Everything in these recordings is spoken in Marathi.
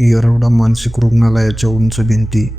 येरवडा मानसिक रुग्णालयाच्या उंच भिंती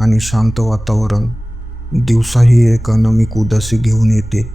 आणि शांत वातावरण. दिवसाही एक अनामिक उदासी घेऊन येते.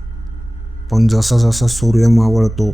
पण जसा जसा सूर्य मावळतो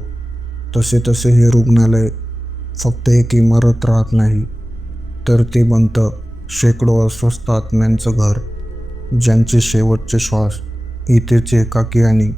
तसे तसे हे रुग्णालय फक्त एक इमारत राहत नाही तर ते बनतं शेकडो अस्वस्थ आत्म्यांचं घर ज्यांचे शेवटचे श्वास इथेच एकाकी आणि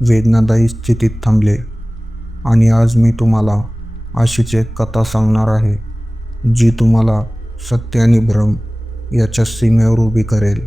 वेदनादायी स्थितीत थांबले. आणि आज मी तुम्हाला अशीच एक कथा सांगणार आहे. जी तुम्हाला सत्य आणि भ्रम याच्या सीमेवर उभी करेल.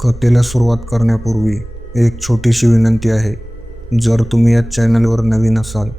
कथेला सुरुवात करण्यापूर्वी एक छोटीशी विनंती आहे. जर तुम्ही या चॅनलवर नवीन असाल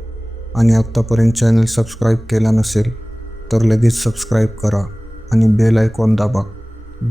आणि आत्तापर्यंत चॅनल सबस्क्राईब केला नसेल तर लगेच सबस्क्राईब करा आणि बेल आयकॉन दाबा.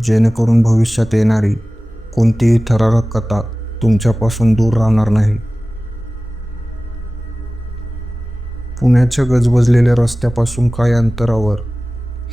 जेणेकरून भविष्यात येणारी कोणतीही थरारक कथा तुमच्यापासून दूर राहणार नाही. पुण्याच्या गजबजलेल्या रस्त्यापासून काय अंतरावर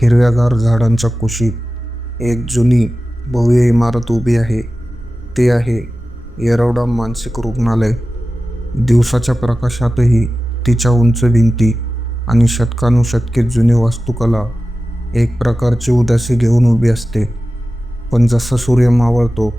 हिरव्यागार झाडांच्या कुशीत एक जुनी भव्य इमारत उभी आहे. ते आहे येरवडा मानसिक रुग्णालय. दिवसाच्या प्रकाशातही तिच्या उंच भिंती आणि शतकानुशतके जुनी वास्तुकला एक प्रकारची उदासी घेऊन उभी असते. पण जसा सूर्य मावळतो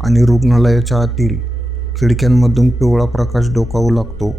आणि रुग्णालयाच्या आतील खिडक्यांमधून पिवळा प्रकाश डोकावू लागतो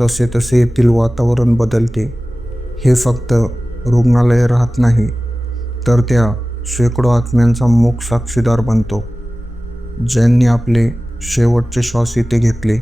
तसे तसे येथील वातावरण बदलते. हे फक्त रुग्णालय राहत नाही तर त्या शेकडो आत्म्यांचा मूक साक्षीदार बनतो ज्यांनी आपले शेवटचे श्वास इथे घेतले.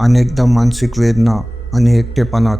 अनेकदा मानसिक वेदना आणि एकटेपणात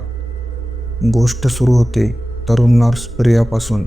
गोष्ट सुरू होते तरुण नर्स प्रियापासून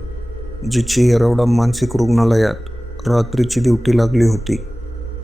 जिची येरवडा मानसिक रुग्णालयात रात्रीची ड्युटी लागली होती.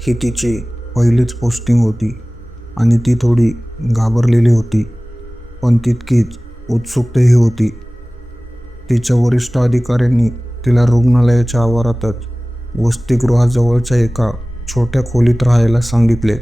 ही तिची पहिलीच पोस्टिंग होती आणि ती थोडी घाबरलेली होती. पण तितकीच उत्सुकही होती. तिच्या वरिष्ठ अधिकाऱ्यांनी तिला रुग्णालयाच्या आवारातच वसतिगृहाजवळच्या एका छोट्या खोलीत राहायला सांगितले.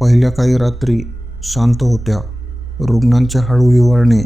पहिल्या काही रात्री शांत होत्या. रुग्णांचे हळू विवळणे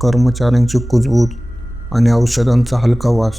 कर्मचाऱ्यांची कुजबूज आणि औषधांचा हलका वास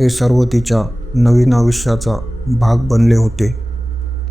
हे सर्व तिच्या नवीन आयुष्याचा भाग बनले होते.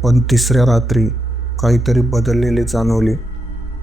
पण तिसऱ्या रात्री काहीतरी बदललेले जाणवले.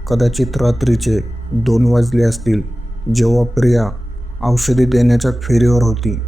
कदाचित रात्रीचे दोन वाजले असतील जेव्हा प्रिया औषधी देण्याच्या फेरीवर होती.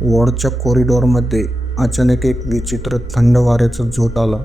वॉर्डच्या कॉरिडॉरमध्ये अचानक एक विचित्र थंड वाऱ्याचा झोत आला.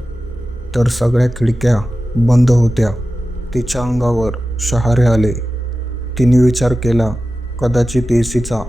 तर सगळ्या खिडक्या बंद होत्या. तिच्या अंगावर शहारे आले. तिने विचार केला कदाचित ए सीचा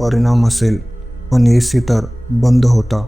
परिणाम असेल पण ए सी तर बंद होता.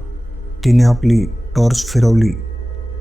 तिने आपली टॉर्च फिरवली.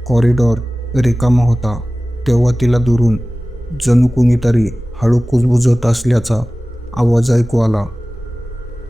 कॉरिडॉर रिकामा होता तेव्हा तिला दुरून जणू कुणीतरी हळू कुजबुजत असल्याचा आवाज ऐकू आला.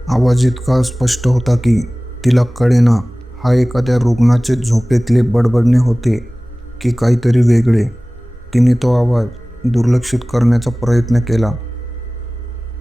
आवाज इतका स्पष्ट होता की तिला कळेना हा एखाद्या रुग्णाचे झोपेतले बडबडणे होते की काहीतरी वेगळे. तिने तो आवाज दुर्लक्षित करण्याचा प्रयत्न केला.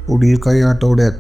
पुढील काही आठवड्यात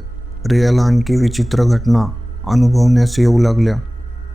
रियाला आणखी विचित्र घटना अनुभवण्यास येऊ लागल्या.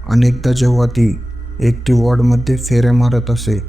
अनेकदा जेव्हा ती एकटी वॉर्डमध्ये फेऱ्या मारत असे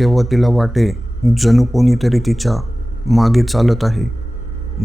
तेव्हा तिला वाटे जणू कोणीतरी तिच्यामागे चालत आहे.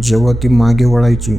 जेव्हा ती मागे वळायची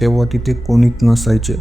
तेव्हा तिथे कोणीच नसायचे.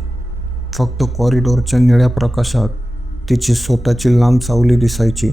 फक्त कॉरिडॉरच्या निळ्या प्रकाशात तिची स्वतःची लांब सावली दिसायची.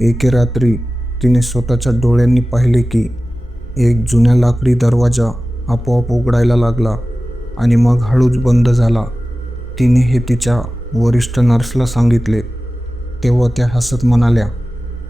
एके रात्री तिने स्वतःच्या डोळ्यांनी पाहिले की एक जुन्या लाकडी दरवाजा आपोआप उघडायला लागला आणि मग हळूच बंद झाला. तिने हे तिच्या वरिष्ठ नर्सला सांगितले. तेव्हा त्या हसत म्हणाल्या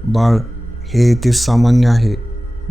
बाळ हे इथे सामान्य आहे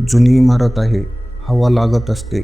जुनी इमारत आहे हवा लागत असते.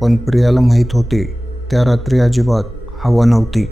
पण प्रियाला माहीत होते त्या रात्री अजिबात हवा नव्हती.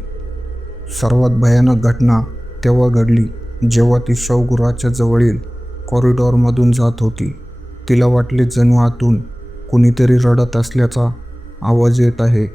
सर्वात भयानक घटना तेव्हा घडली जेव्हा ती शवगृहाच्या जवळील कॉरिडॉरमधून जात होती. तिला वाटले जणू आतून कुणीतरी रडत असल्याचा आवाज येत आहे.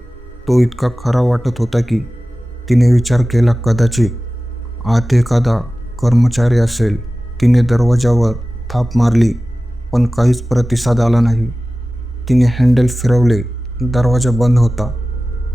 तो इतका खरा वाटत होता की तिने विचार केला कदाचित आत एखादा कर्मचारी असेल तिने दरवाजावर थाप मारली पण काहीच प्रतिसाद आला नाही. तिने हँडल फिरवले दरवाजा बंद होता.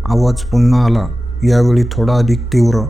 आवाज पुन्हा आला यावेळी थोडा अधिक तीव्र.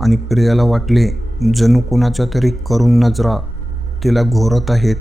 आणि प्रियाला वाटले जणू कुणाच्या तरी करून नजरा तिला घोरत आहेत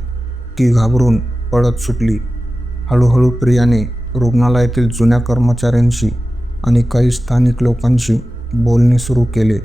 ती घाबरून पळत सुटली. हळूहळू प्रियाने रुग्णालयातील जुन्या कर्मचाऱ्यांशी आणि काही स्थानिक लोकांशी बोलणे सुरू केले.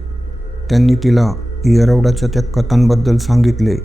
त्यांनी तिला येरवड्याच्या त्या कथांबद्दल सांगितले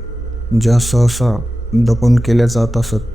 ज्या सहसा दफन केल्या जात असत.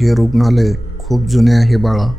हे रुग्णालय खूप जुने आहे बाळा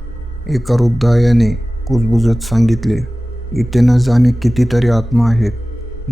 एका वृद्धायाने कुजबुजत सांगितले. इथे न जाणे कितीतरी आत्मा आहेत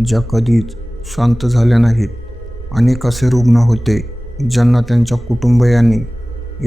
ज्या कधीच शांत झाल्या नाहीत. अनेक असे रुग्ण होते ज्यांना त्यांच्या कुटुंबियांनी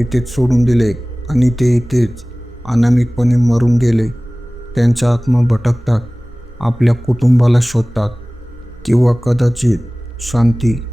इथेच सोडून दिले आणि ते इथेच अनामिकपणे मरून गेले. त्यांच्या आत्मा भटकतात. आपल्या कुटुंबाला शोधतात किंवा कदाचित शांती.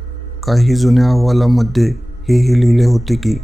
काही जुन्या अहवालामध्ये हेही लिहिले होते की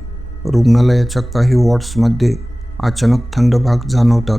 रुग्णालयाच्या काही वॉर्ड्समध्ये अचानक थंड भाग जाणवतात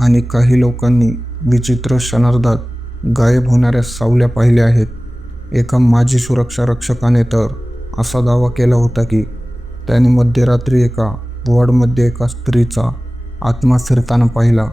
आणि काही लोकांनी विचित्र क्षणार्धात गायब होणाऱ्या सावल्या पाहिल्या आहेत. एका माजी सुरक्षा रक्षकाने तर असा दावा केला होता की त्याने मध्यरात्री एका वॉर्डमध्ये एका स्त्रीचा आत्मा फिरताना पाहिला.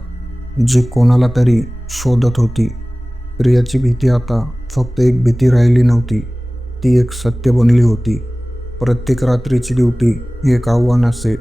जी कोणाला तरी शोधत होती. प्रियाची भीती आता फक्त एक भीती राहिली नव्हती. ती एक सत्य बनली होती. प्रत्येक रात्रीची ड्युटी एक आव्हान असे.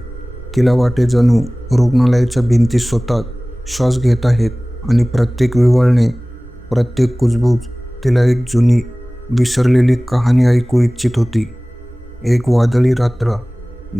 तिला वाटे जणू रुग्णालयाच्या भिंती स्वतः श्वास घेत आहेत आणि प्रत्येक विवळणे प्रत्येक कुजबूज तिला एक जुनी विसरलेली कहाणी ऐकू इच्छित होती. एक वादळी रात्र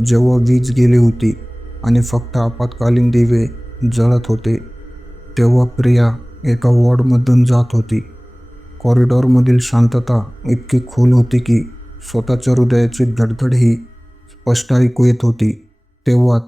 जेव्हा वीज गेली होती आणि फक्त आपत्कालीन दिवे जळत होते. तेव्हा प्रिया एका वॉर्डमधून जात होती. कॉरिडॉरमधील शांतता इतकी खोल होती की स्वतःच्या हृदयाची धडधडही स्पष्ट ऐकू येत होती. तेव्हाच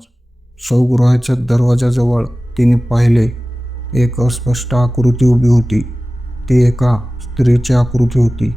स्वगृहाच्या दरवाजाजवळ तिने पाहिले एक अस्पष्ट आकृती उभी होती. ती एका स्त्रीची आकृती होती.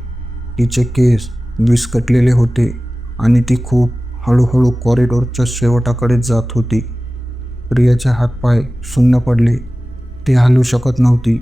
तिचे केस विस्कटलेले होते आणि ती खूप हळूहळू कॉरिडॉरच्या शेवटाकडे जात होती. प्रियाचे हातपाय शून्य पडले. ती हलू शकत नव्हती.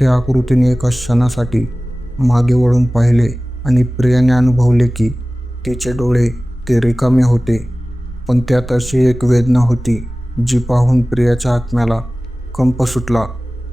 त्या आकृतीने एका क्षणासाठी मागे वळून पाहिले आणि प्रियाने अनुभवले की तिचे डोळे ते रिकामे होते पण त्यात अशी एक वेदना होती जी पाहून प्रियाच्या आत्म्याला कंप सुटला.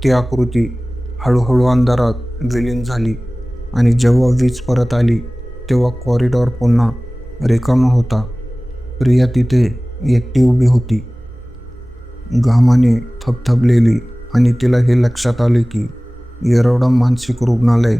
ती आकृती हळूहळू अंधारात विलीन झाली आणि जेव्हा वीज परत आली तेव्हा कॉरिडॉर पुन्हा रिकामा होता. प्रिया तिथे एकटी उभी होती. घामाने थबथबलेली आणि तिला हे लक्षात आले की येरवडा मानसिक रुग्णालय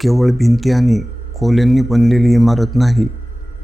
केवळ भिंती आणि खोल्यांनी बनलेली इमारत नाही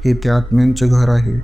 हे त्या आत्म्यांचे घर आहे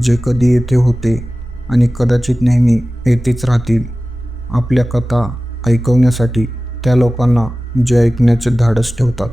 जे कधी येथे होते आणि कदाचित नेहमी येथेच राहतील. आपल्या कथा ऐकवण्यासाठी त्या लोकांना जे ऐकण्याचे धाडस ठेवतात.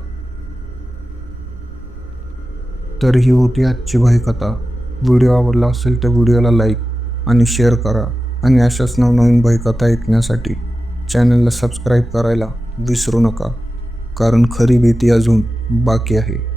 तर ही होती आजची भयकथा व्हिडिओ आवडला असेल तर व्हिडिओला लाईक आणि शेअर करा आणि अशाच नवनवीन भयकथा ऐकण्यासाठी चॅनलला सबस्क्राईब करायला विसरू नका कारण खरी भीती अजून बाकी आहे.